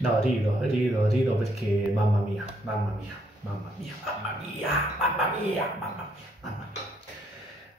No, rido, rido, rido perché mamma mia, mamma mia, mamma mia, mamma mia, mamma mia, mamma mia, mamma mia.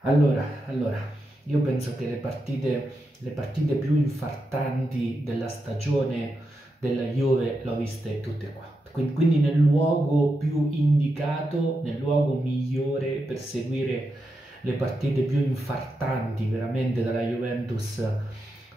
Allora, allora, io penso che le partite, le partite più infartanti della stagione della Juve l'ho viste tutte qua. Quindi nel luogo più indicato, nel luogo migliore per seguire le partite più infartanti veramente della Juventus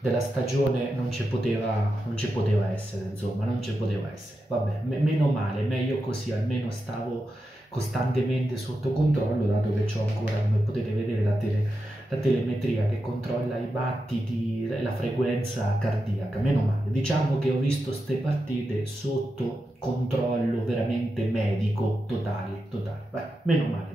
della stagione non ci poteva, non ci poteva essere, insomma, non ci poteva essere. Vabbè, me, meno male, meglio così, almeno stavo costantemente sotto controllo, dato che ho ancora, come potete vedere, la, tele, la telemetria che controlla i battiti, la frequenza cardiaca, meno male. Diciamo che ho visto queste partite sotto controllo veramente medico, totale, totale. Vai, meno male,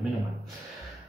meno male.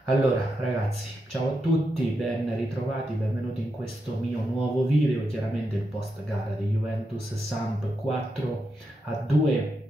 Allora ragazzi, ciao a tutti, ben ritrovati, benvenuti in questo mio nuovo video, chiaramente il post gara di Juventus Samp 4 a 2.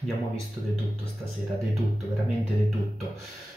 Abbiamo visto di tutto stasera, di tutto, veramente di tutto.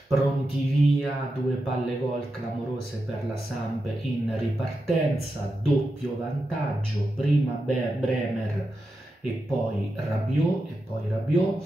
Pronti via, due palle gol clamorose per la Samp in ripartenza, doppio vantaggio, prima Bremer e poi Rabiot, e poi Rabiot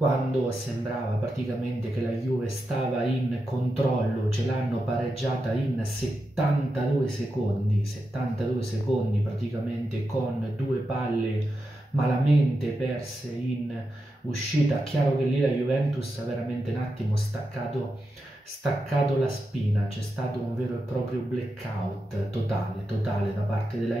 quando sembrava praticamente che la Juve stava in controllo, ce l'hanno pareggiata in 72 secondi, 72 secondi praticamente con due palle malamente perse in uscita. Chiaro che lì la Juventus ha veramente un attimo staccato, staccato la spina, c'è stato un vero e proprio blackout totale, totale da parte della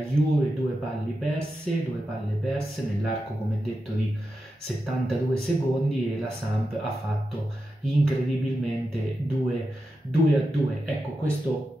Juve, due palle perse, due palle perse nell'arco come detto di 72 secondi e la Samp ha fatto incredibilmente 2, 2 a 2. Ecco, questo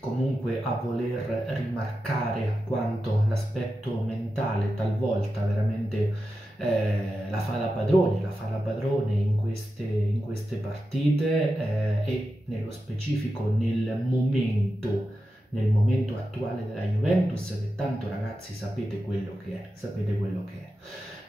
comunque a voler rimarcare quanto l'aspetto mentale talvolta veramente eh, la fa da padrone, la fa da padrone in queste, in queste partite eh, e nello specifico nel momento nel momento attuale della Juventus che tanto ragazzi sapete quello che è sapete quello che è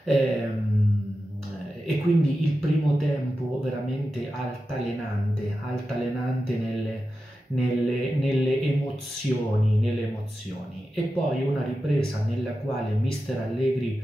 e quindi il primo tempo veramente altalenante, altalenante nelle, nelle, nelle, emozioni, nelle emozioni. E poi una ripresa nella quale mister Allegri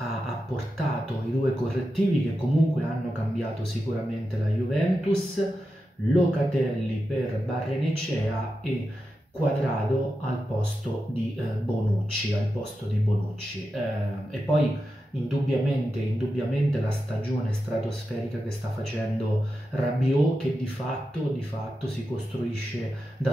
ha apportato i due correttivi che comunque hanno cambiato sicuramente la Juventus, Locatelli per Barrenecea e Quadrado al posto di eh, Bonucci, al posto di Bonucci. Eh, e poi indubbiamente, indubbiamente la stagione stratosferica che sta facendo Rabiot che di fatto, di fatto si costruisce da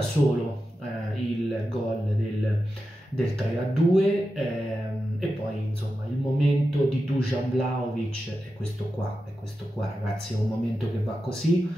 solo eh, il gol del, del 3 a 2 ehm, e poi insomma il momento di Dujan Vlaovic è questo qua, è questo qua ragazzi, è un momento che va così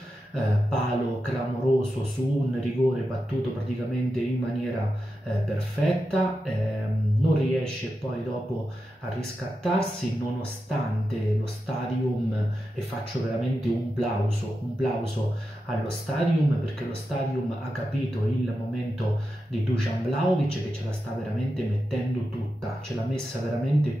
eh, palo clamoroso su un rigore battuto praticamente in maniera eh, perfetta, eh, non riesce poi dopo a riscattarsi nonostante lo stadium e faccio veramente un plauso, un plauso allo stadium perché lo stadium ha capito il momento di Dusan Vlaovic che ce la sta veramente mettendo tutta, ce l'ha messa veramente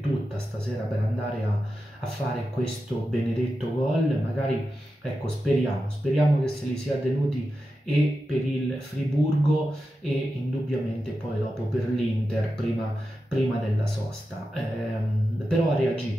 tutta stasera per andare a, a fare questo benedetto gol, magari ecco speriamo, speriamo che se li sia tenuti e per il Friburgo e indubbiamente poi dopo per l'Inter prima, prima della sosta. Eh, però ha reagito,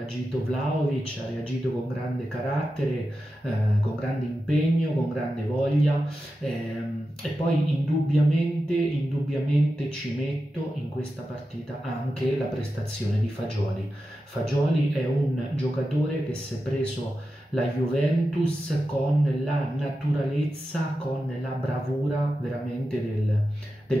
reagito Vlaovic, ha reagito con grande carattere, eh, con grande impegno, con grande voglia eh, e poi indubbiamente, indubbiamente ci metto in questa partita anche la prestazione di Fagioli. Fagioli è un giocatore che si è preso la Juventus con la naturalezza, con la bravura veramente del, del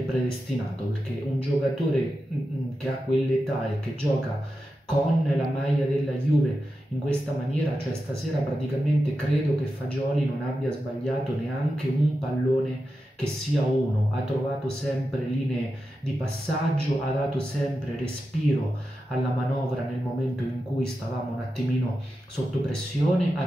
predestinato, perché un giocatore mm, mm, che ha quell'età e che gioca con la maglia della Juve in questa maniera, cioè stasera praticamente credo che Fagioli non abbia sbagliato neanche un pallone che sia uno, ha trovato sempre linee di passaggio, ha dato sempre respiro alla manovra nel momento in cui stavamo un attimino sotto pressione, ha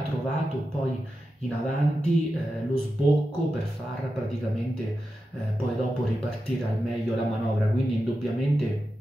trovato poi in avanti eh, lo sbocco per far praticamente eh, poi dopo ripartire al meglio la manovra, quindi indubbiamente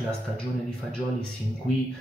la stagione di Fagioli sin qui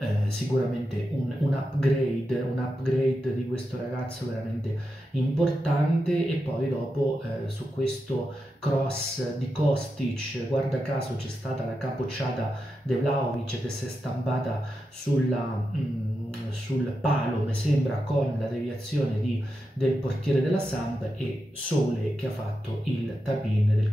eh, sicuramente un, un, upgrade, un upgrade di questo ragazzo veramente importante e poi dopo eh, su questo cross di Kostic, guarda caso c'è stata la capocciata di Vlaovic che si è stampata sulla, mh, mm, sul palo, mi sembra, con la deviazione di, del portiere della Samp e Sole che ha fatto il tapin del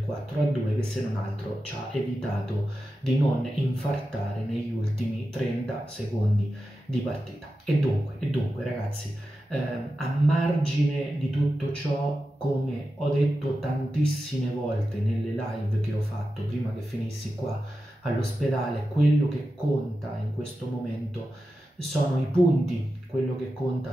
4 a 2 che se non altro ci ha evitato di non infartare negli ultimi 30 secondi di partita. E dunque, e dunque ragazzi, eh, a margine di tutto ciò, come ho detto tantissime volte nelle live che ho fatto prima che finissi qua all'ospedale, quello che conta in questo momento sono i punti, quello che conta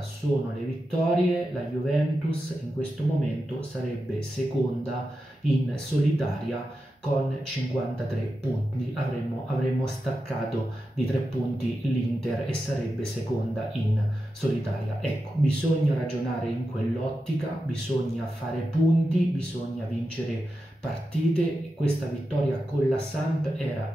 sono le vittorie, la Juventus in questo momento sarebbe seconda in solitaria con 53 punti, avremmo, avremmo staccato di 3 punti l'Inter e sarebbe seconda in solitaria. Ecco, bisogna ragionare in quell'ottica, bisogna fare punti, bisogna vincere partite, questa vittoria con la Samp era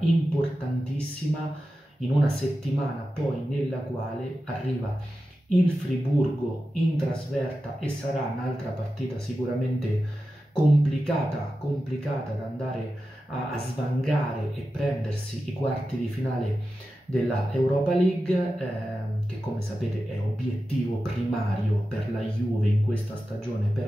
importantissima in una settimana poi nella quale arriva il Friburgo in trasferta e sarà un'altra partita sicuramente complicata, complicata da andare a, a svangare e prendersi i quarti di finale della Europa League, eh, che come sapete è obiettivo primario per la Juve in questa stagione per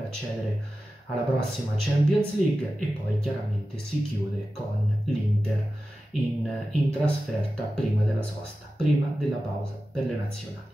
accedere alla prossima Champions League e poi chiaramente si chiude con l'Inter in, in trasferta prima della sosta, prima della pausa per le nazionali.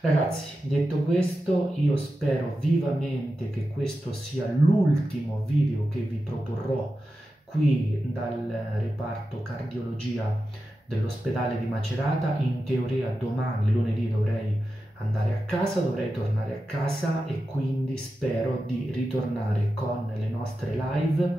Ragazzi, detto questo, io spero vivamente che questo sia l'ultimo video che vi proporrò qui dal reparto cardiologia dell'ospedale di Macerata. In teoria domani, lunedì, dovrei andare a casa, dovrei tornare a casa e quindi spero di ritornare con le nostre live,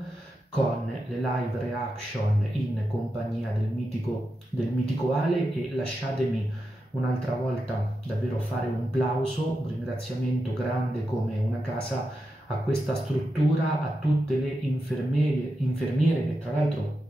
con le live reaction in compagnia del mitico, del mitico Ale e lasciatemi un'altra volta davvero fare un plauso, un ringraziamento grande come una casa a questa struttura, a tutte le infermiere, infermiere che tra l'altro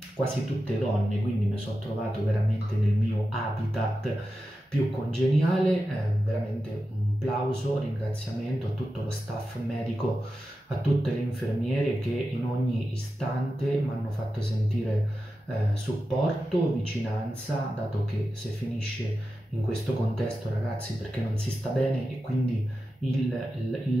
quasi tutte donne, quindi mi sono trovato veramente nel mio habitat più congeniale, eh, veramente un plauso, ringraziamento a tutto lo staff medico, a tutte le infermiere che in ogni istante mi hanno fatto sentire eh, supporto, vicinanza, dato che se finisce in questo contesto ragazzi perché non si sta bene e quindi il, il, il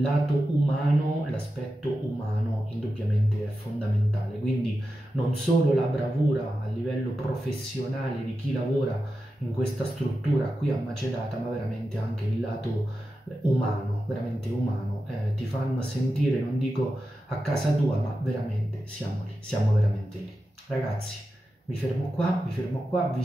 lato umano, l'aspetto umano indubbiamente è fondamentale. Quindi non solo la bravura a livello professionale di chi lavora in questa struttura qui a Macedata, ma veramente anche il lato umano, veramente umano, eh, ti fanno sentire, non dico a casa tua, ma veramente siamo lì, siamo veramente lì. Ragazzi, mi fermo qua, mi fermo qua, vi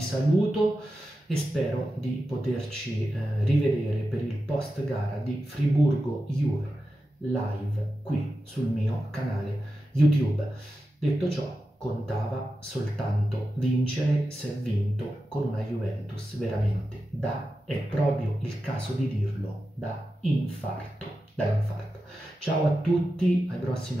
saluto e spero di poterci eh, rivedere per il post gara di Friburgo Juve live qui sul mio canale YouTube. Detto ciò, contava soltanto vincere se vinto con una Juventus veramente da, è proprio il caso di dirlo, da infarto, da infarto. Ciao a tutti, ai prossimi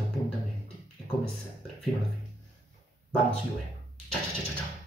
appuntamenti e come sempre, fino alla fine. Vamos Juve! Ciao ciao ciao ciao!